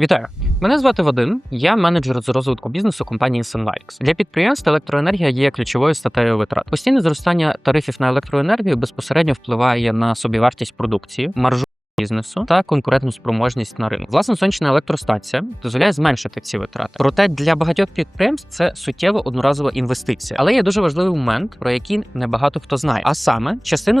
Вітаю! Мене звати Вадим. Я менеджер з розвитку бізнесу компанії Sunlix. Для підприємств електроенергія є ключовою статтею витрат. Постійне зростання тарифів на електроенергію безпосередньо впливає на собівартість продукції, маржу. Бізнесу та конкурентну спроможність на ринку. Власне, сонячна електростанція дозволяє зменшити ці витрати. Проте для багатьох підприємств це суттєва одноразова інвестиція. Але є дуже важливий момент, про який небагато хто знає. А саме частину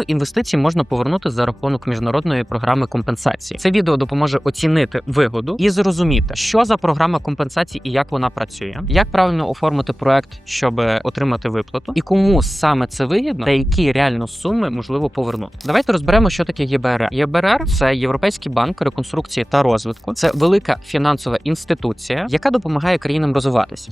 інвестицій можна повернути за рахунок міжнародної програми компенсації. Це відео допоможе оцінити вигоду і зрозуміти, що за програма компенсації і як вона працює, як правильно оформити проект, щоб отримати виплату, і кому саме це вигідно, та які реально суми можливо повернути. Давайте розберемо, що таке ЄБРР. ЄБРР це Європейський банк реконструкції та розвитку. Це велика фінансова інституція, яка допомагає країнам розвиватися.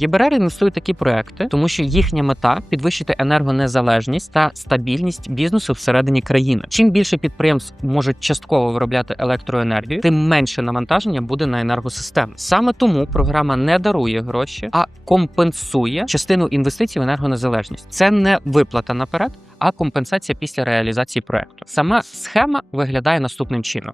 ЄБРР інвестує такі проекти, тому що їхня мета підвищити енергонезалежність та стабільність бізнесу всередині країни. Чим більше підприємств можуть частково виробляти електроенергію, тим менше навантаження буде на енергосистему. Саме тому програма не дарує гроші, а компенсує частину інвестицій в енергонезалежність. Це не виплата наперед. А компенсація після реалізації проекту. Сама схема виглядає наступним чином: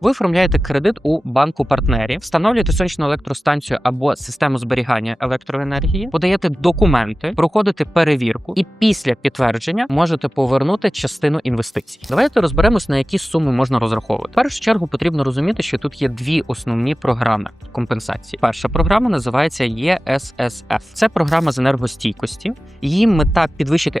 ви оформляєте кредит у банку партнерів, встановлюєте сонячну електростанцію або систему зберігання електроенергії, подаєте документи, проходите перевірку, і після підтвердження можете повернути частину інвестицій. Давайте розберемось, на які суми можна розраховувати. В першу чергу потрібно розуміти, що тут є дві основні програми компенсації. Перша програма називається ЄССФ. Це програма з енергостійкості. Її мета підвищити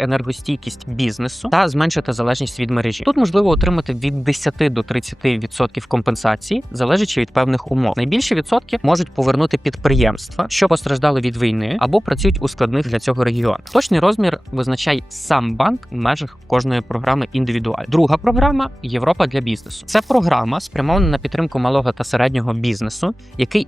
енергостійкість бізнесу та зменшити залежність від мережі. Тут можливо отримати від 10 до 30% компенсації, залежачи від певних умов. Найбільші відсотки можуть повернути підприємства, що постраждали від війни або працюють у складних для цього регіонах. Точний розмір визначає сам банк в межах кожної програми індивідуально. Друга програма Європа для бізнесу. Це програма спрямована на підтримку малого та середнього бізнесу, який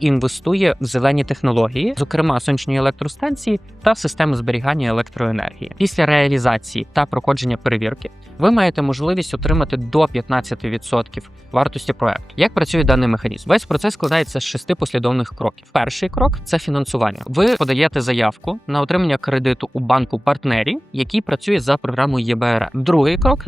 інвестує в зелені технології, зокрема сонячні електростанції та в систему зберігання електроенергії. Після реалізації та проходження перевірки ви маєте можливість отримати до 15% вартості проекту. Як працює даний механізм? Весь процес складається з шести послідовних кроків. Перший крок це фінансування. Ви подаєте заявку на отримання кредиту у банку партнері, який працює за програмою ЄБР. Другий крок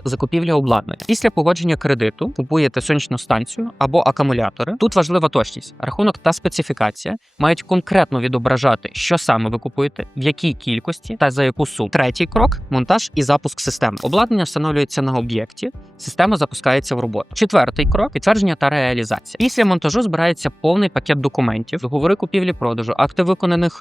закупівля обладнання. Після погодження кредиту купуєте сонячну станцію або акумулятори. Тут важлива точність. Рахунок та специфікація мають конкретно відображати, що саме ви купуєте, в якій кількості та за яку суму. Третій крок монтаж і запуск системи. Обладнання встановлюється на об'єкті, система запускається в роботу. Четвертий крок підтвердження та реалізація. Після монтажу збирається повний пакет документів, договори купівлі-продажу, акти виконаних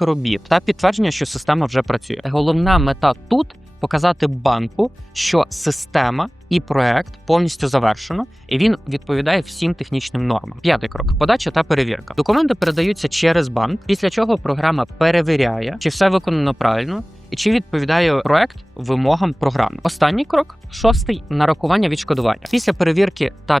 робіт та підтвердження, що система вже працює. Головна мета тут. Показати банку, що система і проект повністю завершено, і він відповідає всім технічним нормам. П'ятий крок подача та перевірка. Документи передаються через банк, після чого програма перевіряє, чи все виконано правильно. Чи відповідає проект вимогам програми? Останній крок шостий нарахування відшкодування. Після перевірки та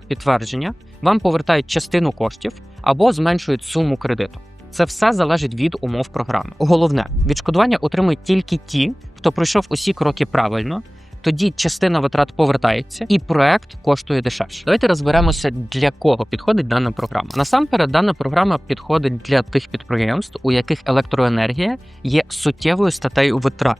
підтвердження вам повертають частину коштів або зменшують суму кредиту. Це все залежить від умов програми. Головне, відшкодування отримують тільки ті, хто пройшов усі кроки правильно. Тоді частина витрат повертається, і проект коштує дешевше. Давайте розберемося, для кого підходить дана програма. Насамперед, дана програма підходить для тих підприємств, у яких електроенергія є суттєвою статтею витрат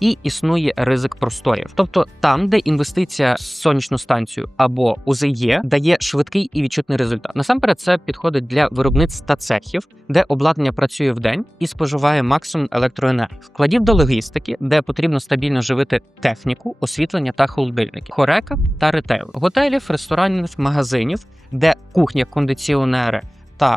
і існує ризик простоїв. Тобто там, де інвестиція в сонячну станцію або УЗЄ дає швидкий і відчутний результат. Насамперед, це підходить для виробництв та цехів, де обладнання працює в день і споживає максимум електроенергії. Складів до логістики, де потрібно стабільно живити техніку, освітлення та холодильники, хорека та ретейл, готелів, ресторанів, магазинів, де кухня, кондиціонери та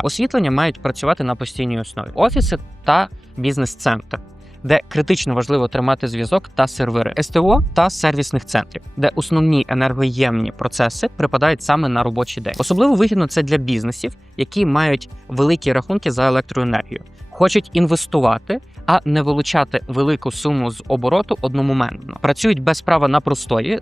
освітлення мають працювати на постійній основі, офіси та бізнес-центр. Де критично важливо тримати зв'язок та сервери СТО та сервісних центрів, де основні енергоємні процеси припадають саме на робочий день. Особливо вигідно це для бізнесів, які мають великі рахунки за електроенергію, хочуть інвестувати, а не вилучати велику суму з обороту одномоментно. Працюють без права на простої,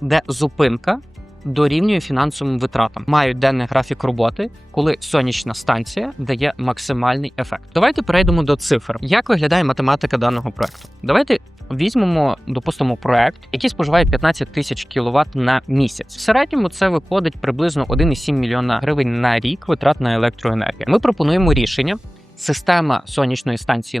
де зупинка. Дорівнює фінансовим витратам, мають денний графік роботи, коли сонячна станція дає максимальний ефект. Давайте перейдемо до цифр. Як виглядає математика даного проекту? Давайте візьмемо, допустимо, проект, який споживає 15 тисяч кВт на місяць. В середньому це виходить приблизно 1,7 мільйона гривень на рік витрат на електроенергію. Ми пропонуємо рішення: система сонячної станції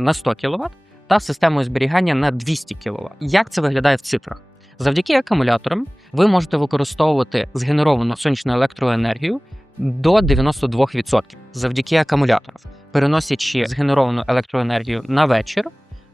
на 100 кВт та системою зберігання на 200 кВт. Як це виглядає в цифрах? Завдяки акумуляторам ви можете використовувати згенеровану сонячну електроенергію до 92% завдяки акумуляторам, переносячи згенеровану електроенергію на вечір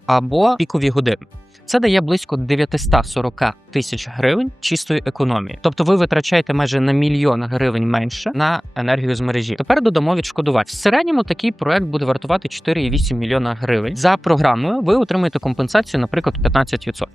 або пікові години. Це дає близько 940 тисяч гривень чистої економії. Тобто ви витрачаєте майже на мільйон гривень менше на енергію з мережі. Тепер додамо відшкодування. В середньому такий проект буде вартувати 4,8 мільйона гривень. За програмою ви отримаєте компенсацію, наприклад, 15%.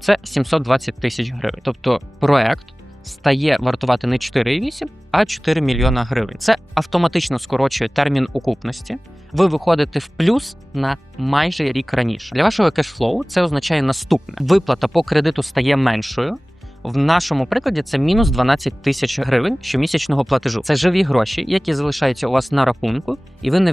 Це 720 тисяч гривень. Тобто проект стає вартувати не 4,8, а 4 мільйона гривень. Це автоматично скорочує термін окупності. Ви виходите в плюс на майже рік раніше. Для вашого кешфлоу це означає наступне: виплата по кредиту стає меншою. В нашому прикладі це мінус 12 тисяч гривень щомісячного платежу. Це живі гроші, які залишаються у вас на рахунку, і ви не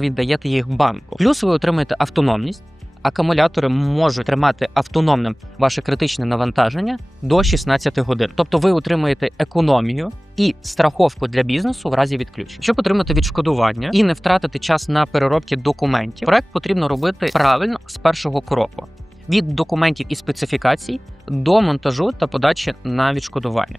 віддаєте їх банку. Плюс ви отримуєте автономність. Акумулятори можуть тримати автономним ваше критичне навантаження до 16 годин. Тобто ви отримуєте економію і страховку для бізнесу в разі відключення. Щоб отримати відшкодування і не втратити час на переробки документів, проект потрібно робити правильно з першого кроку. Від документів і специфікацій до монтажу та подачі на відшкодування.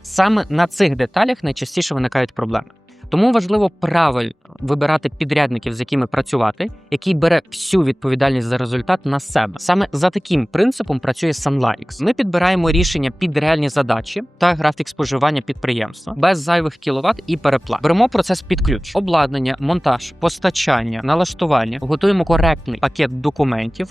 Саме на цих деталях найчастіше виникають проблеми. Тому важливо правильно вибирати підрядників, з якими працювати, який бере всю відповідальність за результат на себе. Саме за таким принципом працює Sunlarix. Ми підбираємо рішення під реальні задачі та графік споживання підприємства без зайвих кіловат і переплат. Беремо процес під ключ: обладнання, монтаж, постачання, налаштування. Готуємо коректний пакет документів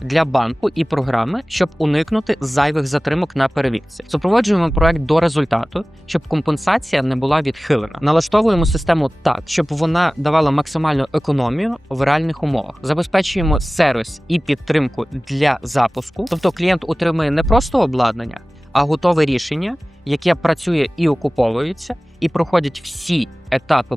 для банку і програми, щоб уникнути зайвих затримок на перевірці. Супроводжуємо проект до результату, щоб компенсація не була відхилена. Налаштовуємо систему так, щоб вона давала максимальну економію в реальних умовах. Забезпечуємо сервіс і підтримку для запуску. Тобто клієнт отримує не просто обладнання, а готове рішення, яке працює і окуповується, і проходять всі етапи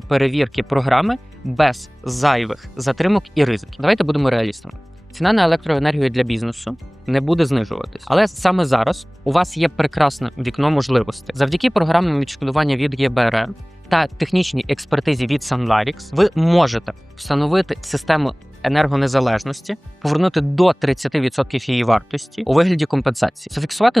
перевірки програми без зайвих затримок і ризиків. Давайте будемо реалістами. Ціна на електроенергію для бізнесу не буде знижуватись, але саме зараз у вас є прекрасне вікно можливостей. Завдяки програмам відшкодування від ЄБРН та технічній експертизі від Sunlarix ви можете встановити систему енергонезалежності, повернути до 30% її вартості у вигляді компенсації, зафіксувати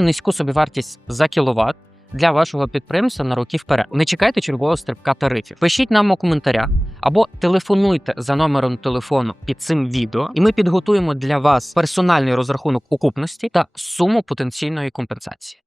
низьку собівартість за кіловат. Для вашого підприємства на роки вперед. Не чекайте чергового стрибка тарифів. Пишіть нам у коментарях або телефонуйте за номером телефону під цим відео, і ми підготуємо для вас персональний розрахунок окупності та суму потенційної компенсації.